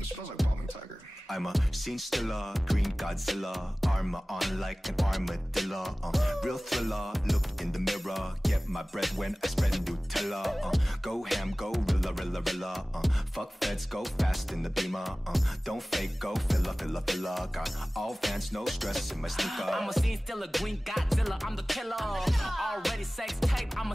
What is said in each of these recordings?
Mmm, smells like popping tiger. I'm a scene stiller, green Godzilla, armor on like an armadillo. Uh, real thriller, look in the mirror, get my bread when I spread Nutella. Uh, go ham, go rilla, rilla, rilla. Uh, fuck feds, go fast in the beamer. Uh, don't fake, go filler, filler, filler. Got all fans, no stress in my sneaker. I'm a scene stiller, green Godzilla, I'm the killer. Already sex tape, I'm a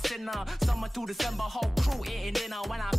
sinner. Summer through December, whole crew eating dinner when I'm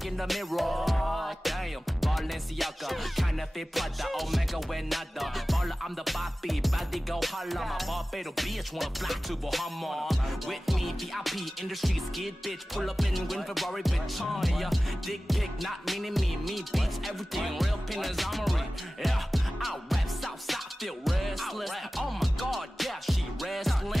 in the mirror, damn, Balenciaga, kinda fit Prada, Omega when nada. Baller, I'm the Bobby, body go holla. My Barbados bitch wanna fly to Bahama. With me, VIP, industry skid bitch, pull up in win Ferrari bitch. Uh, yeah, dick pic, not meaning me, me beats everything, real penis armory. Yeah, I rap south side, feel restless. Oh my god, yeah, she wrestling.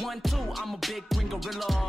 One, two, I'm a big green gorilla.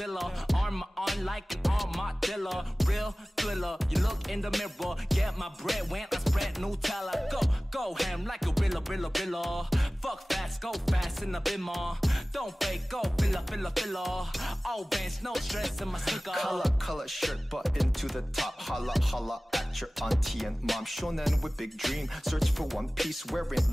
Godzilla, armor on like an armadillo, real thriller. You look in the mirror, get my bread when I spread Nutella. Go, go ham like a rilla, rilla, rilla. Fuck fast, go fast in the bimmer. Don't fake, go filler, filler, filler. All bands, no stress in my sneaker. Color, color shirt button to the top. Holla, holla at your auntie and mom. Shonen with big dream. Search for one piece wearing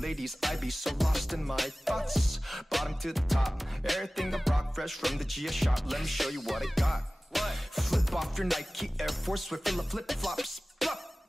ladies. I be so lost in my thoughts. Bottom to the top. Everything I brought fresh from the Gia shop. Let me show you what I got. What? Flip off your Nike Air Force with full of flip flops.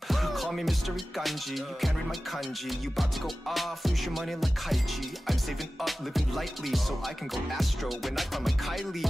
Call me Mystery Kanji, you can't read my kanji You about to go off, lose your money like Kaiji I'm saving up, living lightly So I can go astro when I find my Kylie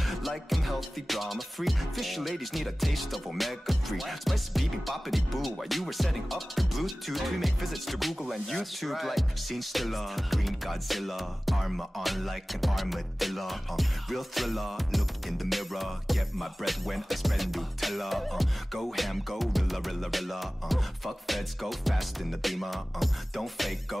Like I'm healthy, drama free. Fish ladies need a taste of omega-3 Spicy BB boppity boo While you were setting up the Bluetooth. We make visits to Google and YouTube Like Scene Stiller, Green Godzilla Armor on like an armadillo uh, Real thriller, look in the mirror Get my bread when I spread Nutella uh, Go ham, go rilla, rilla, rilla uh, Fuck feds, go fast in the beamer uh, Don't fake, go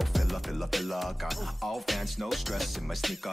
filler, filler, filler Got all fans, no stress in my sneaker